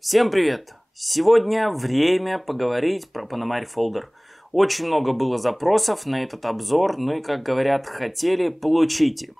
Всем привет! Сегодня время поговорить про Panamari Folder. Очень много было запросов на этот обзор, ну и, как говорят, хотели, получите.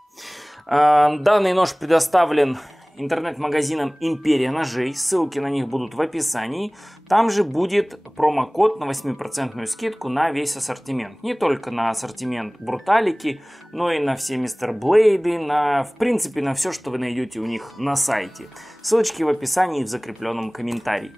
А, данный нож предоставлен интернет-магазином Империя ножей. Ссылки на них будут в описании. Там же будет промокод на 8% скидку на весь ассортимент. Не только на ассортимент Бруталики, но и на все Мистер Блейды, на, в принципе, на все, что вы найдете у них на сайте. Ссылочки в описании и в закрепленном комментарии.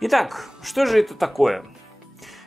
Итак, что же это такое?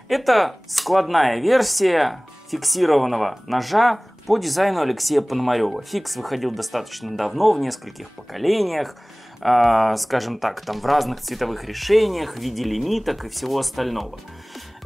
Это складная версия фиксированного ножа по дизайну Алексея Пономарева. Фикс выходил достаточно давно, в нескольких поколениях, э, скажем так, там в разных цветовых решениях, в виде лимиток и всего остального.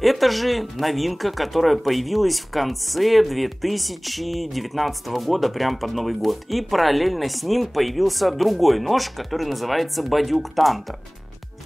Это же новинка, которая появилась в конце 2019 года, прям под Новый год. И параллельно с ним появился другой нож, который называется Бадюк Танта.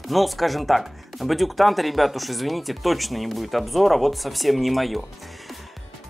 Ну, скажем так, на Бадюк Танта, ребят, уж извините, точно не будет обзора, вот совсем не мое.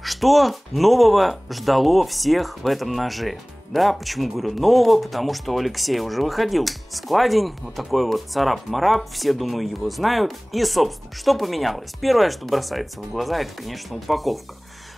Что нового ждало всех в этом ноже? Да, почему говорю нового? Потому что у Алексея уже выходил складень, вот такой вот царап-марап, все, думаю, его знают. И, собственно, что поменялось? Первое, что бросается в глаза, это, конечно, упаковка.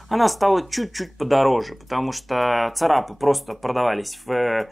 Она стала чуть-чуть подороже, потому что царапы просто продавались в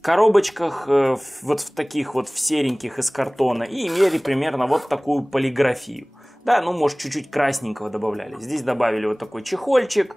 коробочках, э, вот в таких вот в сереньких из картона, и имели примерно вот такую полиграфию. Да, ну, может, чуть-чуть красненького добавляли. Здесь добавили вот такой чехольчик.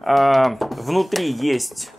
А, внутри есть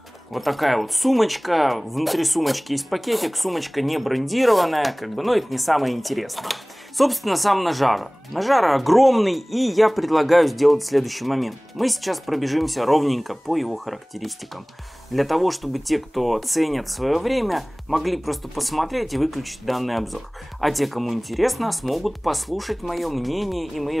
вот такая вот сумочка. Внутри сумочки есть пакетик. Сумочка не брендированная, как бы, но это не самое интересное. Собственно, сам Нажара. Нажара огромный, и я предлагаю сделать следующий момент. Мы сейчас пробежимся ровненько по его характеристикам для того, чтобы те, кто ценят свое время, могли просто посмотреть и выключить данный обзор. А те, кому интересно, смогут послушать мое мнение и мои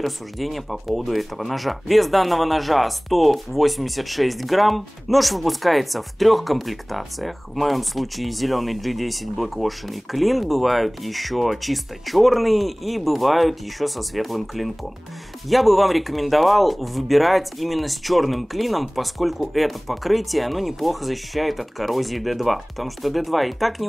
рассуждения по поводу этого ножа. Вес данного ножа 186 грамм. Нож выпускается в трех комплектациях. В моем случае зеленый G10 Blackwash и клин. Бывают еще чисто черные и бывают еще со светлым клинком. Я бы вам рекомендовал выбирать именно с черным клином, поскольку это покрытие, оно неплохо неплохо защищает от коррозии D2, потому что D2 и так не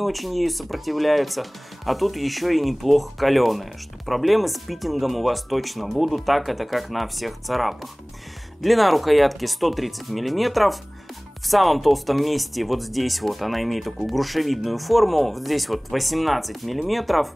очень ей сопротивляется, а тут еще и неплохо каленое, что проблемы с питингом у вас точно будут, так это как на всех царапах. Длина рукоятки 130 мм, в самом толстом месте, вот здесь вот, она имеет такую грушевидную форму, вот здесь вот 18 миллиметров.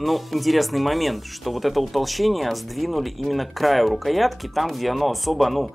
Ну, интересный момент, что вот это утолщение сдвинули именно к краю рукоятки, там, где оно особо, ну,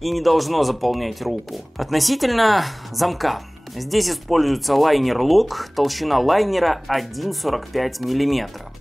и не должно заполнять руку. Относительно замка. Здесь используется лайнер-лок, толщина лайнера 1,45 мм.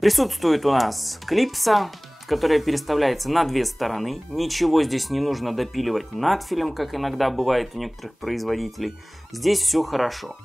Присутствует у нас клипса, которая переставляется на две стороны. Ничего здесь не нужно допиливать надфилем, как иногда бывает у некоторых производителей. Здесь все хорошо.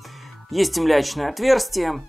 Есть темлячное отверстие,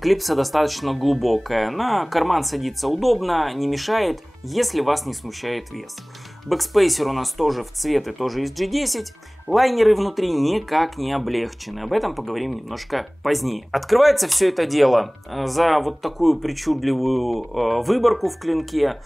клипса достаточно глубокая. На карман садится удобно, не мешает, если вас не смущает вес. Бэкспейсер у нас тоже в цвет и тоже из G10. Лайнеры внутри никак не облегчены. Об этом поговорим немножко позднее. Открывается все это дело э, за вот такую причудливую э, выборку в клинке.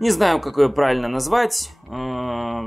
Не знаю, как ее правильно назвать. Э,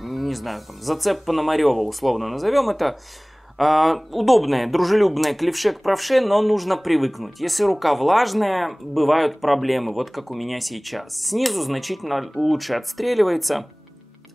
не знаю, там, зацеп Пономарева условно назовем это. Uh, удобное, дружелюбное клевше к правше, но нужно привыкнуть. Если рука влажная, бывают проблемы, вот как у меня сейчас. Снизу значительно лучше отстреливается.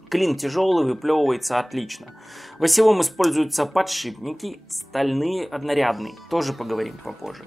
Клин тяжелый, выплевывается отлично. В осевом используются подшипники, стальные, однорядные. Тоже поговорим попозже.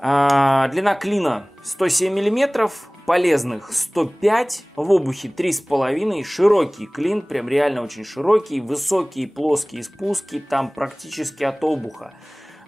Uh, длина клина 107 миллиметров полезных 105, в обухе 3,5, широкий клин, прям реально очень широкий, высокие плоские спуски, там практически от обуха,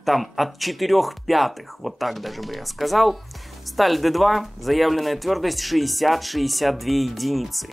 там от 4 пятых, вот так даже бы я сказал. Сталь D2, заявленная твердость 60-62 единицы.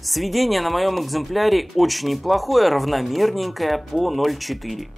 Сведение на моем экземпляре очень неплохое, равномерненькое по 0,4.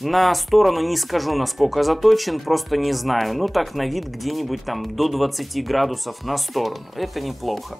На сторону не скажу, насколько заточен, просто не знаю. Ну так на вид где-нибудь там до 20 градусов на сторону. Это неплохо.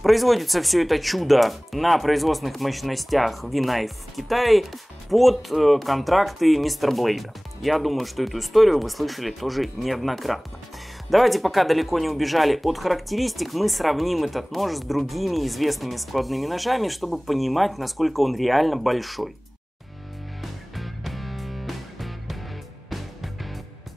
Производится все это чудо на производственных мощностях Винай в Китае под э, контракты Мистер Блейда. Я думаю, что эту историю вы слышали тоже неоднократно. Давайте пока далеко не убежали от характеристик, мы сравним этот нож с другими известными складными ножами, чтобы понимать, насколько он реально большой.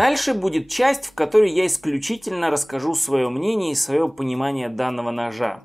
Дальше будет часть, в которой я исключительно расскажу свое мнение и свое понимание данного ножа.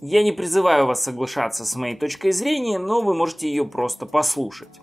Я не призываю вас соглашаться с моей точкой зрения, но вы можете ее просто послушать.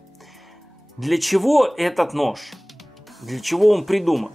Для чего этот нож? Для чего он придуман?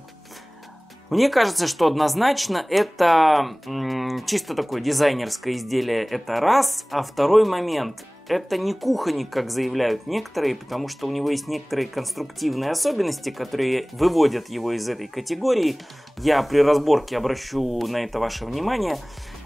Мне кажется, что однозначно это м, чисто такое дизайнерское изделие, это раз, а второй момент это не кухонник, как заявляют некоторые, потому что у него есть некоторые конструктивные особенности, которые выводят его из этой категории. Я при разборке обращу на это ваше внимание.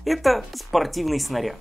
Это спортивный снаряд.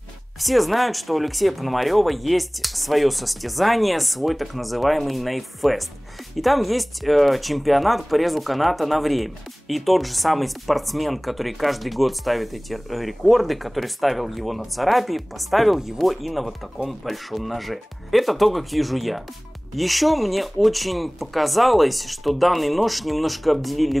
Все знают, что у Алексея Пономарева есть свое состязание, свой так называемый Fest. И там есть э, чемпионат по резу каната на время. И тот же самый спортсмен, который каждый год ставит эти э, рекорды, который ставил его на царапе, поставил его и на вот таком большом ноже. Это то, как вижу я. Еще мне очень показалось, что данный нож немножко обделили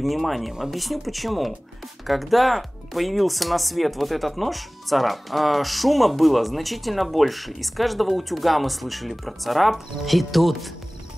вниманием. Объясню почему. Когда появился на свет вот этот нож, царап, э, шума было значительно больше. Из каждого утюга мы слышали про царап. И тут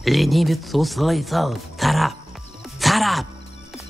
ленивец услышал царап, царап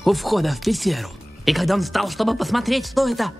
у входа в пещеру. И когда он встал, чтобы посмотреть, что это,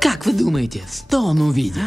как вы думаете, что он увидел?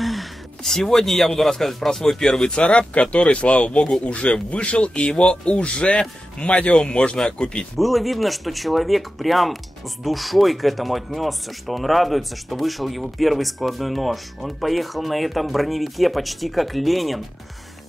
Сегодня я буду рассказывать про свой первый царап, который, слава богу, уже вышел, и его уже, мать его, можно купить. Было видно, что человек прям с душой к этому отнесся, что он радуется, что вышел его первый складной нож. Он поехал на этом броневике почти как Ленин,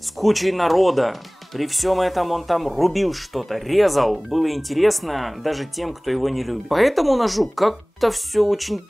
с кучей народа. При всем этом он там рубил что-то, резал. Было интересно даже тем, кто его не любит. По этому ножу как-то все очень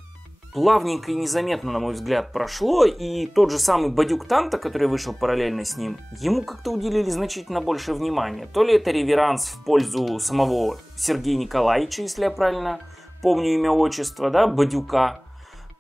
плавненько и незаметно, на мой взгляд, прошло, и тот же самый Бадюк Танта, который вышел параллельно с ним, ему как-то уделили значительно больше внимания. То ли это реверанс в пользу самого Сергея Николаевича, если я правильно помню имя отчество, да, Бадюка,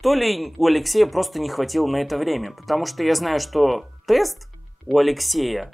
то ли у Алексея просто не хватило на это время, потому что я знаю, что тест у Алексея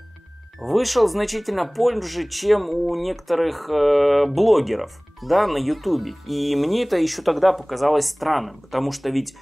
вышел значительно позже, чем у некоторых э, блогеров да, на ютубе. И мне это еще тогда показалось странным, потому что ведь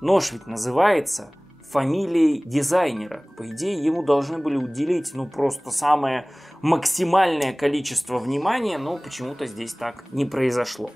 нож ведь называется фамилией дизайнера. По идее, ему должны были уделить, ну, просто самое максимальное количество внимания, но почему-то здесь так не произошло.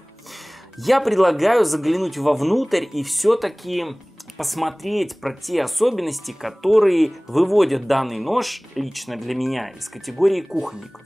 Я предлагаю заглянуть вовнутрь и все-таки посмотреть про те особенности, которые выводят данный нож лично для меня из категории кухонников.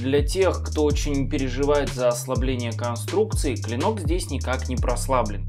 Для тех, кто очень переживает за ослабление конструкции, клинок здесь никак не прослаблен.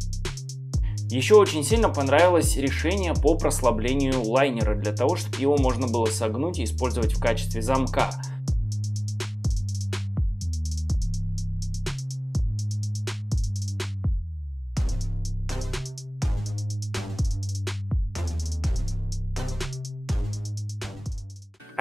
Еще очень сильно понравилось решение по прослаблению лайнера, для того, чтобы его можно было согнуть и использовать в качестве замка.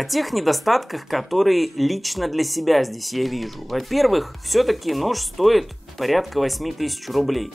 О тех недостатках, которые лично для себя здесь я вижу. Во-первых, все-таки нож стоит порядка 8 тысяч рублей.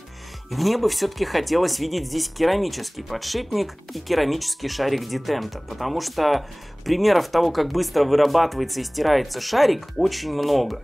И мне бы все-таки хотелось видеть здесь керамический подшипник и керамический шарик детента, потому что примеров того, как быстро вырабатывается и стирается шарик, очень много.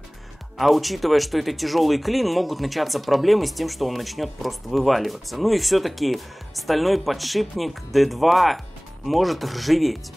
А учитывая, что это тяжелый клин, могут начаться проблемы с тем, что он начнет просто вываливаться. Ну и все-таки стальной подшипник D2 может ржаветь.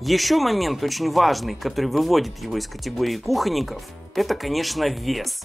Еще момент очень важный, который выводит его из категории кухонников, это, конечно, вес.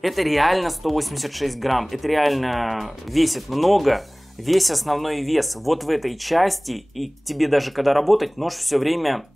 Это реально 186 грамм, это реально весит много, весь основной вес вот в этой части, и тебе даже когда работать, нож все время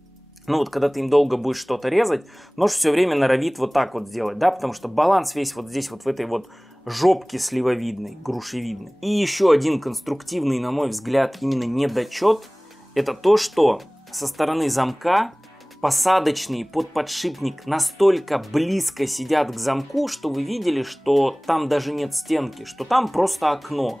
ну вот когда ты им долго будешь что-то резать, нож все время норовит вот так вот сделать, да, потому что баланс весь вот здесь вот в этой вот жопке сливовидной, грушевидной. И еще один конструктивный, на мой взгляд, именно недочет, это то, что со стороны замка посадочный подподшипник настолько близко сидят к замку, что вы видели, что там даже нет стенки, что там просто окно.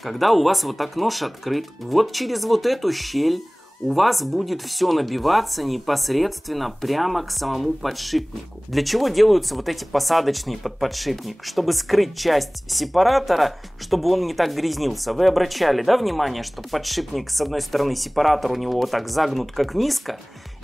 Когда у вас вот окно открыт, вот через вот эту щель у вас будет все набиваться непосредственно прямо к самому подшипнику. Для чего делаются вот эти посадочные под подшипник? Чтобы скрыть часть сепаратора, чтобы он не так грязнился. Вы обращали, да, внимание, что подшипник с одной стороны сепаратор у него вот так загнут как низко,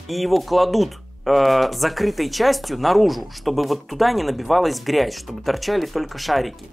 и его кладут э, закрытой частью наружу, чтобы вот туда не набивалась грязь, чтобы торчали только шарики.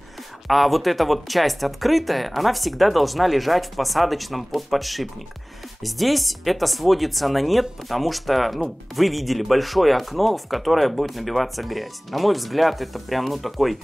А вот эта вот часть открытая, она всегда должна лежать в посадочном под подшипник. Здесь это сводится на нет, потому что, ну, вы видели большое окно, в которое будет набиваться грязь. На мой взгляд, это прям, ну, такой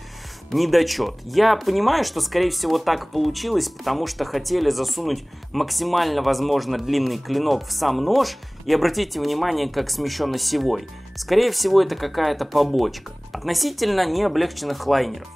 недочет. Я понимаю, что, скорее всего, так получилось, потому что хотели засунуть максимально, возможно, длинный клинок в сам нож. И обратите внимание, как смещен осевой. Скорее всего, это какая-то побочка. Относительно необлегченных лайнеров.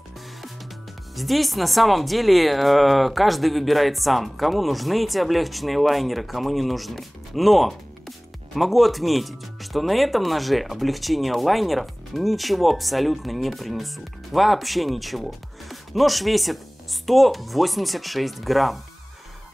Здесь на самом деле э, каждый выбирает сам, кому нужны эти облегченные лайнеры, кому не нужны. Но могу отметить, что на этом ноже облегчение лайнеров ничего абсолютно не принесут. Вообще ничего. Нож весит 186 грамм.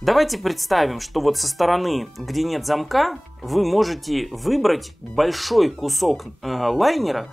Давайте представим, что вот со стороны, где нет замка, вы можете выбрать большой кусок э, лайнера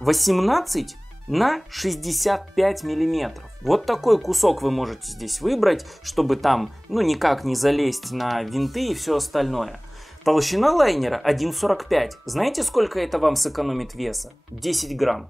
18 на 65 миллиметров. Вот такой кусок вы можете здесь выбрать, чтобы там, ну, никак не залезть на винты и все остальное. Толщина лайнера 1,45. Знаете, сколько это вам сэкономит веса? 10 грамм.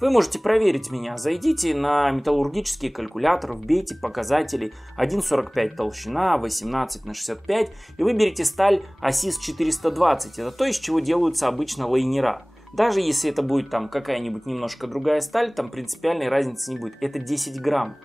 Вы можете проверить меня. Зайдите на металлургический калькулятор, вбейте показатели 1,45 толщина, 18 на 65 и выберите сталь ASIS 420. Это то, из чего делаются обычно лайнера. Даже если это будет там какая-нибудь немножко другая сталь, там принципиальной разницы не будет. Это 10 грамм.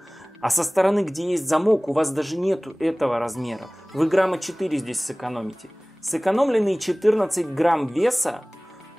А со стороны, где есть замок, у вас даже нету этого размера. Вы грамма 4 здесь сэкономите. Сэкономленные 14 грамм веса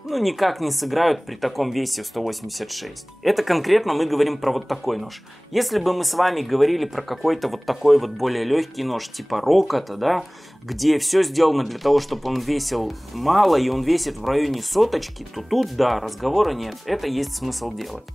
ну, никак не сыграют при таком весе 186. Это конкретно мы говорим про вот такой нож. Если бы мы с вами говорили про какой-то вот такой вот более легкий нож, типа Рокота, да, где все сделано для того, чтобы он весил мало и он весит в районе соточки, то тут, да, разговора нет. Это есть смысл делать.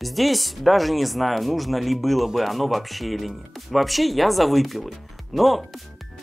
Здесь даже не знаю, нужно ли было бы оно вообще или нет. Вообще я за выпилы. Но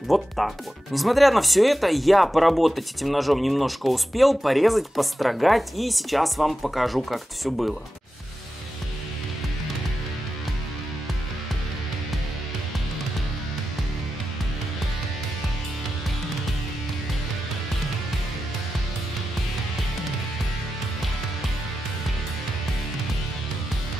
вот так вот. Несмотря на все это, я поработать этим ножом немножко успел, порезать, построгать, и сейчас вам покажу, как это все было.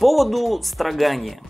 Поводу строгания.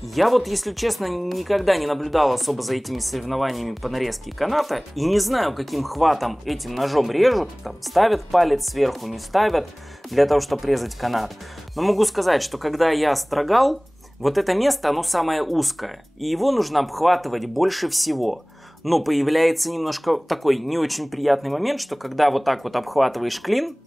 Я вот, если честно, никогда не наблюдал особо за этими соревнованиями по нарезке каната и не знаю, каким хватом этим ножом режут, там ставят палец сверху, не ставят для того, чтобы резать канат. Но могу сказать, что когда я строгал, вот это место, оно самое узкое, и его нужно обхватывать больше всего. Но появляется немножко такой не очень приятный момент, что когда вот так вот обхватываешь клин,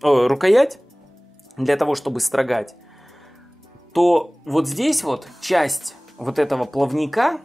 о, рукоять, для того, чтобы строгать, то вот здесь вот часть вот этого плавника,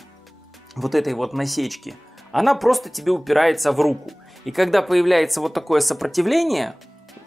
вот этой вот насечки, она просто тебе упирается в руку. И когда появляется вот такое сопротивление,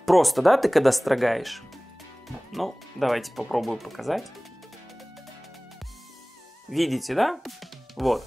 просто, да, ты когда строгаешь, ну, давайте попробую показать. Видите, да? Вот.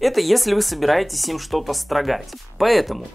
Это если вы собираетесь им что-то строгать. Поэтому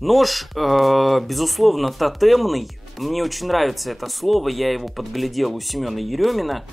нож, э, безусловно, тотемный. Мне очень нравится это слово, я его подглядел у Семена Еремина.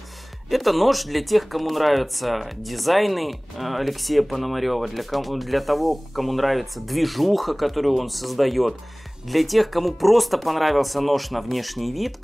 Это нож для тех, кому нравятся дизайны э, Алексея Пономарева, для, кому, для того, кому нравится движуха, которую он создает, для тех, кому просто понравился нож на внешний вид.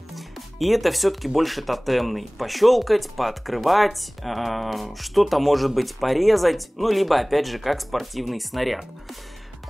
И это все-таки больше тотемный. Пощелкать, пооткрывать, э, что-то может быть порезать, ну либо опять же как спортивный снаряд.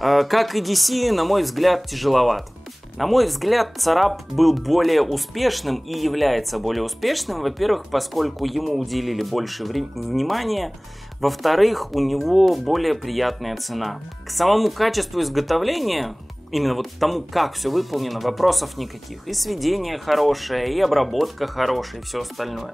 Э, как и DC, на мой взгляд, тяжеловат. На мой взгляд, Царап был более успешным и является более успешным, во-первых, поскольку ему уделили больше внимания, во-вторых, у него более приятная цена. К самому качеству изготовления, именно вот тому, как все выполнено, вопросов никаких. И сведение хорошее, и обработка хорошая, и все остальное.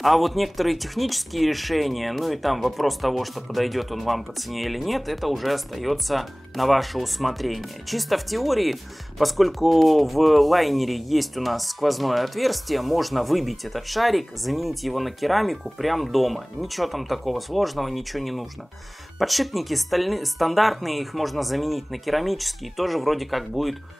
А вот некоторые технические решения, ну и там вопрос того, что подойдет он вам по цене или нет, это уже остается на ваше усмотрение. Чисто в теории, поскольку в лайнере есть у нас сквозное отверстие, можно выбить этот шарик, заменить его на керамику прямо дома. Ничего там такого сложного, ничего не нужно. Подшипники стальные, стандартные, их можно заменить на керамические, тоже вроде как будет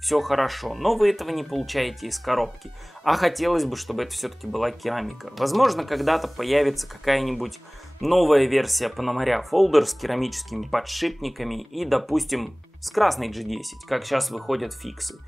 все хорошо. Но вы этого не получаете из коробки. А хотелось бы, чтобы это все-таки была керамика. Возможно, когда-то появится какая-нибудь новая версия Пономаря Folder с керамическими подшипниками и, допустим, с красной G10, как сейчас выходят фиксы.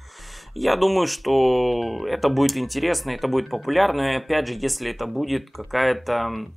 Я думаю, что это будет интересно, это будет популярно, и опять же, если это будет какая-то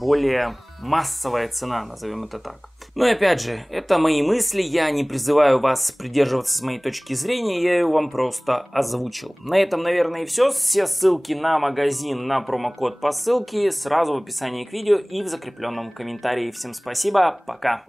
более массовая цена, назовем это так. Ну и опять же, это мои мысли, я не призываю вас придерживаться с моей точки зрения, я ее вам просто озвучил. На этом, наверное, и все. Все ссылки на магазин, на промокод по ссылке сразу в описании к видео и в закрепленном комментарии. Всем спасибо, пока!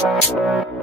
Thank you.